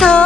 เธอ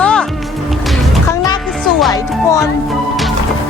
ข้างหน้าคือสวยทุกคน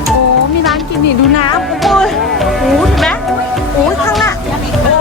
โอ้มีร้านกินนี่ดูน้ำโอ้ยโอ้ยเห็นไหมโอ้ยข้างหน้าโอ้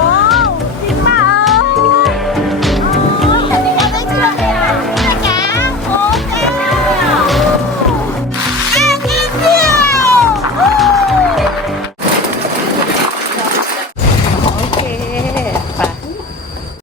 จริงป่ะเอ้ยอันนี้ก็ได้เชื่อเลยอะแกโอ้แกแกกินเดียวโอเคไป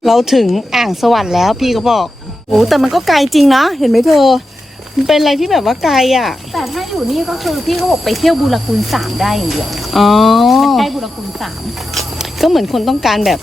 เราถึงอ่างสวรรค์แล้วพี่ก็บอก โอ้แต่มันก็ไกลจริงนะเห็นไหมเธอ มันเป็นอะไรที่แบบว่าไกลอะ แต่ถ้าอยู่นี่ก็คือพี่เขาบอกไปเที่ยวบูรกูลสามได้อย่างเดียวอ๋อ มันใกล้บูรกูลสามก็เหมือนคนต้องการแบบ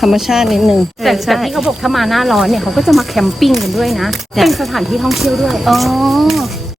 ธรรมชาตินิดนึงแต่แต่พี่เขาบอกถ้ามาหน้าร้อนเนี่ยเขาก็จะมาแคมปิ้งกันด้วยนะจ้ะเป็นสถานที่ท่องเที่ยวด้วยอ๋อ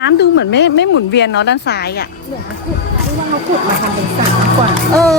น้ำดูเหมือนไม่ไม่หมุนเวียนเนาะด้านซ้ายอะเหลือขุดที่ว่าเขาขุดมาทำเป็นสระมากกว่า เออ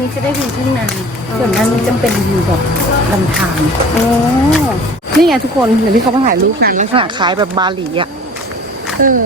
นี้จะได้วิวทุ่งนาส่วนนั้นจะเป็นวิวแบบลำธารโอ้นี่ไงทุกคนเดี๋ยวที่เขามาถ่ายรูปกันลักษณะคล้ายแบบบาหลีอะเออ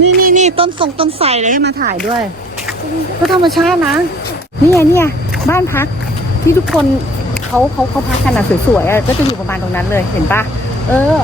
นี่นี่นี่ต้นทรงต้นไทรเลยให้มาถ่ายด้วย ก็ธรรมชาตินะนี่ไงนี่ไงบ้านพักที่ทุกคนเขาเขาเขาพักกันอะสวยๆอะก็จะอยู่ประมาณตรงนั้นเลยเห็นปะเออ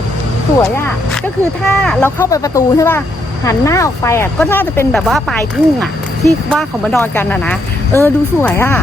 สวยอะก็คือถ้าเราเข้าไปประตูใช่ป่ะหันหน้าออกไปอะก็น่าจะเป็นแบบว่าปลายทุ่งอะที่ว่าเขามานอนกันอะนะ เออดูสวยอะ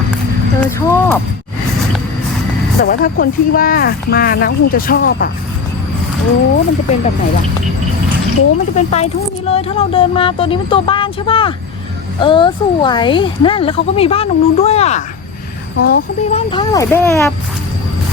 เออชอบ แต่ว่าถ้าคนที่ว่ามานะคงจะชอบอะโอ้มันจะเป็นแบบไหนล่ะโอ้มันจะเป็นปลายทุ่งนี้เลย ถ้าเราเดินมาตัวนี้เป็นตัวบ้านใช่ป่ะ เออสวยนั่นแล้วเขาก็มีบ้านตรงนู้นด้วยอะอ๋อเขามีบ้านพักหลายแบบ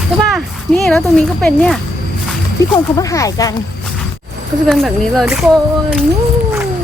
ใช่ป่ะนี่แล้วตรงนี้ก็เป็นเนี่ย ที่คนเขามาถ่ายกัน ก็จะเป็นแบบนี้เลยทุกคนอื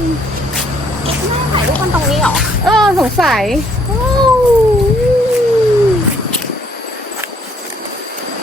ม ถ่ายรูปกันตรงนี้เหรอเออสงสัยว้าว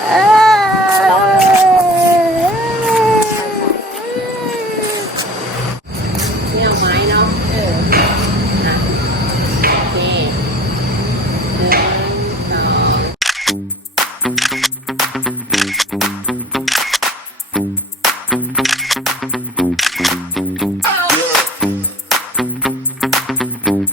เอ้ย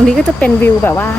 รงนี้ก็จะเป็นวิวแบบว่า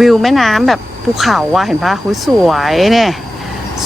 วิวแม่น้ำแบบภูเขาอะเห็นปะหุยสวยเนี่ย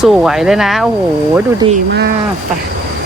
สวยเลยนะ โอ้โหดูดีมากไป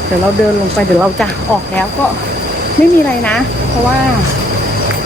เดี๋ยวเราเดินลงไปเดี๋ยวเราจะออกแล้วก็ไม่มีอะไรนะ เพราะว่า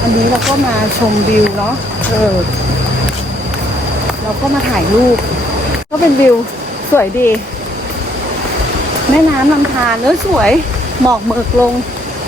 อันนี้เราก็มาชมวิวเนาะเออเราก็มาถ่ายรูป ก็เป็นวิวสวยดี แม่น้ำลำธารเออสวยหมอกเบิกลง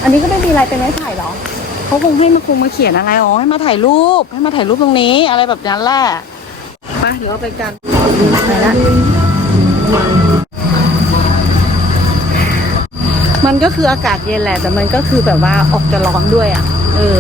อันนี้ก็ไม่มีอะไรเป็นไม้ไผ่หรอ เขาคงให้มาคงมาเขียนอะไรอ๋อให้มาถ่ายรูปให้มาถ่ายรูปตรงนี้อะไรแบบนั้นแหละไปเดี๋ยวไปกันไปละมันก็คืออากาศเย็นแหละ แต่มันก็คือแบบว่าออกจะร้อนด้วยอะ เออ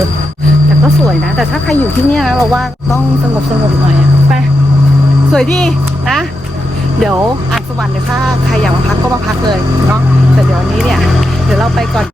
แต่ก็สวยนะ แต่ถ้าใครอยู่ที่เนี่ยนะเราว่าต้องสงบสงบหน่อยอะไปสวยดีนะ เดี๋ยวอ่านสวรรค์เดี๋ยวถ้าใครอยากมาพักก็มาพักเลยเนาะแต่เดี๋ยววันนี้เนี่ย เดี๋ยวเราไปก่อน